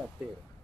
那对了。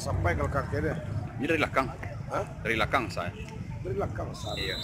Sampai kalau kakek dia. Ini dari belakang. Hah? Dari belakang saya. Dari belakang sana. Iya.